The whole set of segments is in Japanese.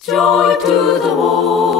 Joy to the world.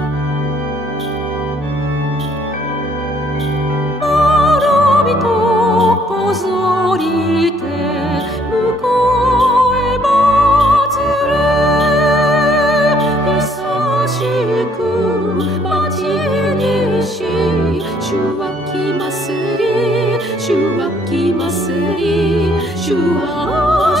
主は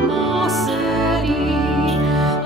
ませり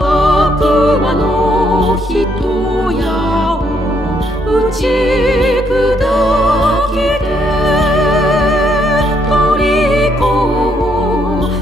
悪魔の人やを打ち砕きて虜を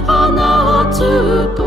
放つと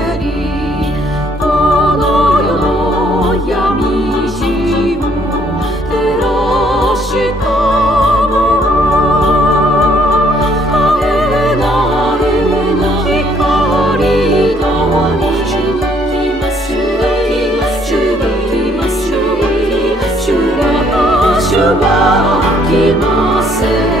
que você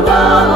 world.